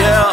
Yeah.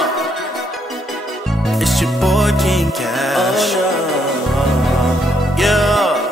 It's your boy King Cash. Oh, yeah.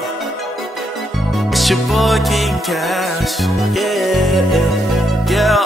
It's your boy King Cash. Yeah. Yeah.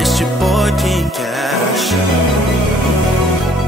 It's your boy King Cash.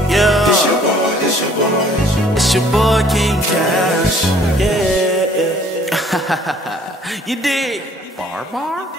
Yeah. It's your boy, it's your boy. It's your boy King Cash. Yeah. you dig? Bar bar?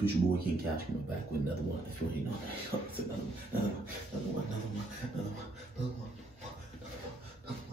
push Borg and Cash coming back with another one. If you ain't know that, it's another one, another one, another one, another one, another one,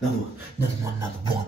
another one, another one, another one.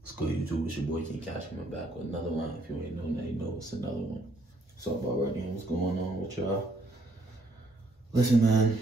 Let's go YouTube, it's your boy King Cash coming back with another one. If you ain't know now you know it's another one. What's up, already? What's going on with y'all? Listen, man.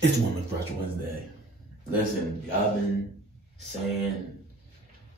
It's Woman Crush Wednesday. Listen, I've been saying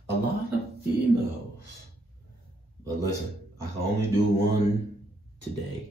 a lot of females but listen, I can only do one today.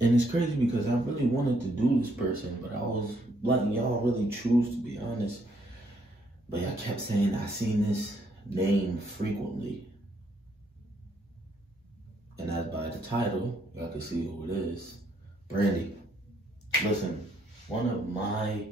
And it's crazy because I really wanted to do this person, but I was letting y'all really choose to be honest. But y'all kept saying I seen this name frequently. And as by the title, y'all can see who it is. Brandy. Listen, one of my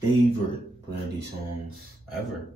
favorite Brandy songs ever.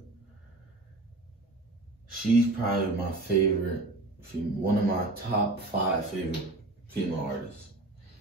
She's probably my favorite, one of my top five favorite female artists.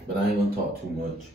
But I ain't gonna talk too much.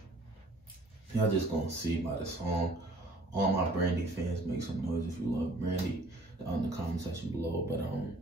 Y'all just gonna see by the song. All my Brandy fans, make some noise if you love Brandy down in the comment section below. But um,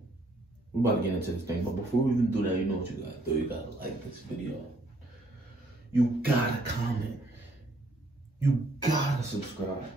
we're about to get into this thing. But before we even do that, you know what you gotta do. You gotta like this video. You gotta comment. You gotta subscribe.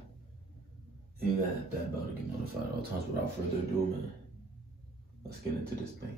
And you gotta hit that bell to get notified all times. Without further ado, man, let's get into this thing.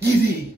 Giddy!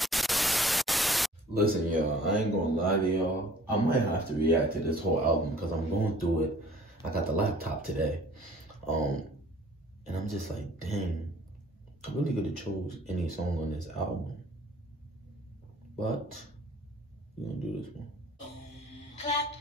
Listen, y'all, I ain't gonna lie to y'all. I might have to react to this whole album because I'm going through it. I got the laptop today. Um, and I'm just like, dang, I really could have chose any song on this album. But we're gonna do this one. clap,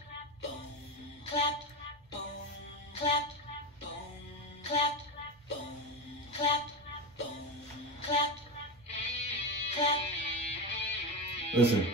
Listen,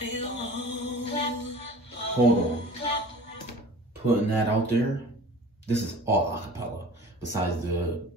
feel old, clap, hold on. Putting that out there, this is all acapella. Besides the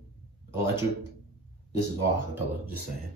electric, this is all acapella, just saying.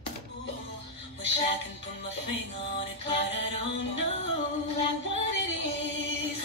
wish I can put my finger on it, but I don't know what it is,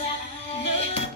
no,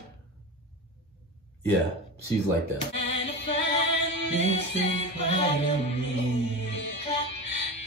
Yeah, she's like that.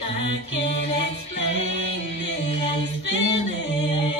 I can't explain this feeling,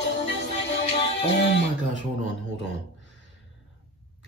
do this like I want Oh my gosh, hold on, hold on.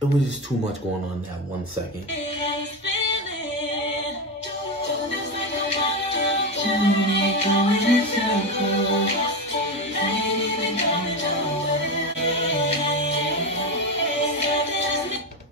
It was just too much going on in that one second.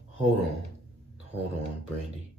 Hold on, hold on, Brandy.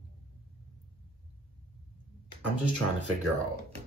I'm just trying to figure out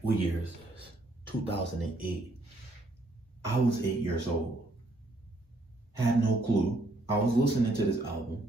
what year is this? 2008. I was eight years old. Had no clue. I was listening to this album.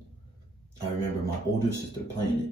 I remember my older sister playing it.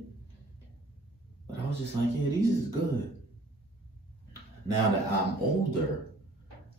But I was just like, yeah, these is good. Now that I'm older,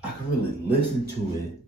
I can really listen to it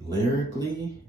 lyrically,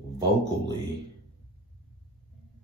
vocally,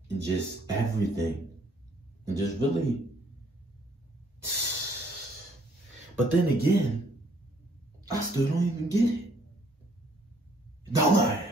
and just everything. And just really. But then again, I still don't even get it. Don't lie.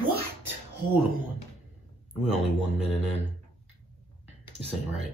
What? Hold on. We're only one minute in. This ain't right.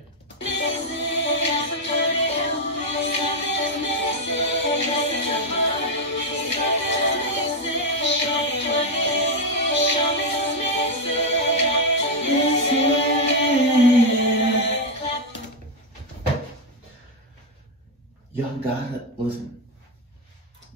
Y'all gotta listen.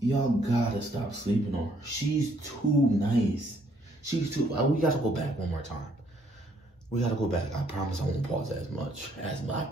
Y'all gotta stop sleeping on her. She's too nice. She's too. uh, We gotta go back one more time. We gotta go back. I promise I won't pause as much as my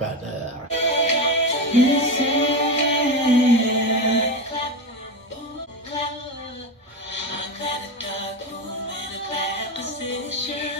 position.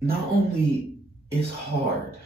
Not only it's hard.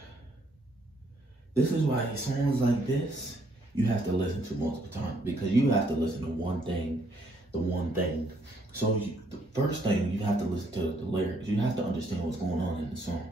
This is why songs like this you have to listen to multiple times because you have to listen to one thing, the one thing. So you, the first thing you have to listen to the lyrics. You have to understand what's going on in the song.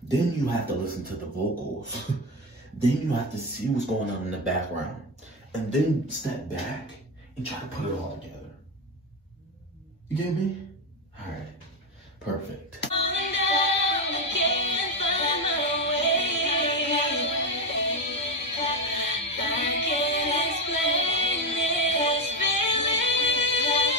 Then you have to listen to the vocals. then you have to see what's going on in the background. And then step back and try to put it all together. You get me? All right. Perfect.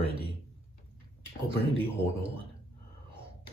Brandy. Oh, Brandy, hold on.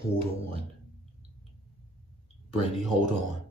Hold on. Brandy, hold on.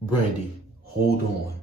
Brandy, hold on.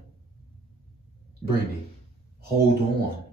Brandy, hold on.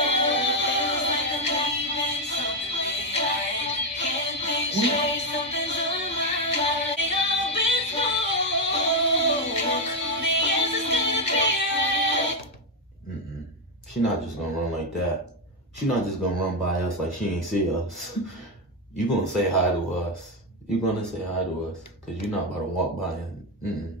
That. She not just gonna run by us like she ain't see us. you gonna say hi to us. You gonna say hi to us. Cause you're not about to walk by and mm-mm.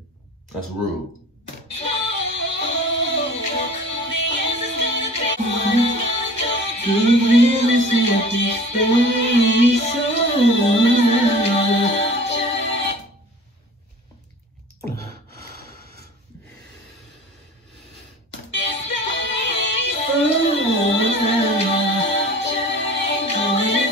That's rude.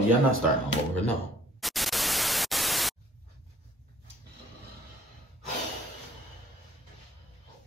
No, y'all not starting all over. No.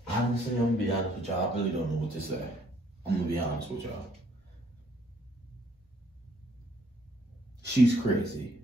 Honestly, I'm gonna be honest with y'all. I really don't know what to say. I'm gonna be honest with y'all. She's crazy.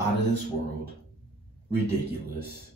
Out of this world. Ridiculous.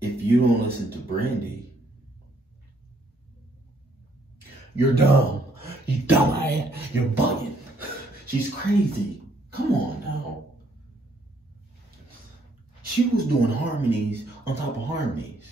If you don't listen to Brandy, you're dumb. You dumb ass. You're bugging. She's crazy. Come on now. She was doing harmonies on top of harmonies.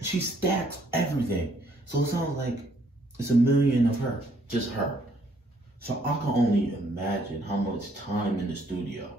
She stacks everything. So it sounds like it's a million of her. Just her. So I can only imagine how much time in the studio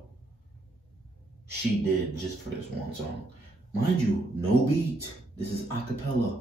she did just for this one song. Mind you, no beat. This is a cappella.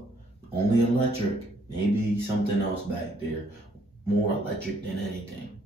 Only electric. Maybe something else back there. More electric than anything.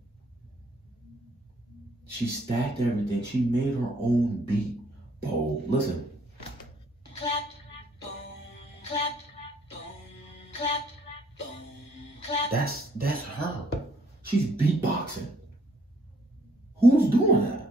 She stacked everything. She made her own beat. Bro, listen. Clap, boom, clap, boom, clap, boom, clap. That's that's her. She's beatboxing. Who's doing that?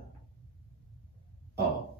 Oh.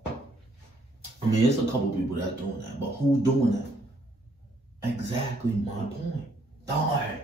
I mean, it's a couple people that's doing that, but who's doing that? Exactly my point. Don't worry.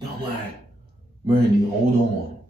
Don't worry. Brandy, hold on.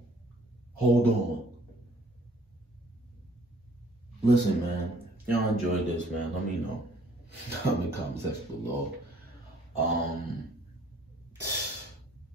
Hold on. Listen, man. Y'all enjoyed this, man. Let me know. Comment comment section below. Um,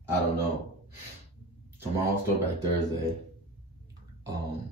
I don't know. tomorrow's Throwback Thursday. Um,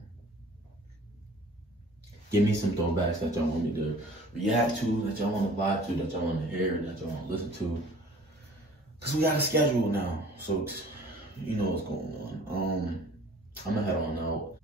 give me some throwbacks that y'all want me to react to, that y'all want to vibe to, that y'all want to hear, that y'all want to listen to. Cause we got a schedule now, so you know what's going on. Um, I'm gonna head on out.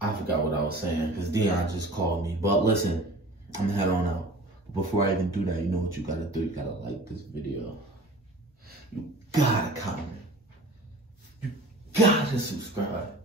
I forgot what I was saying because Dion just called me. But listen, I'm gonna head on out. Before I even do that, you know what you gotta do? You gotta like this video. You gotta comment. You gotta subscribe.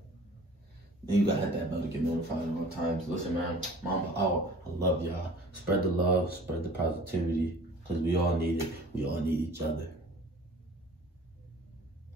Then you gotta hit that bell to get notified at all times. Listen, man, mama out. I love y'all. Spread the love, spread the positivity, because we all need it. We all need each other.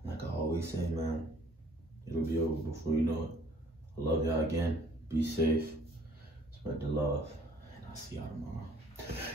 Like I always say, man, it'll be over before you know it. I love y'all again. Be safe. Spread the love. And I'll see y'all tomorrow.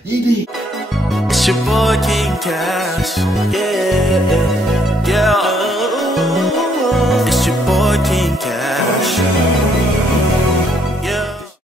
Yee It's your boy King Cash. Yeah, yeah.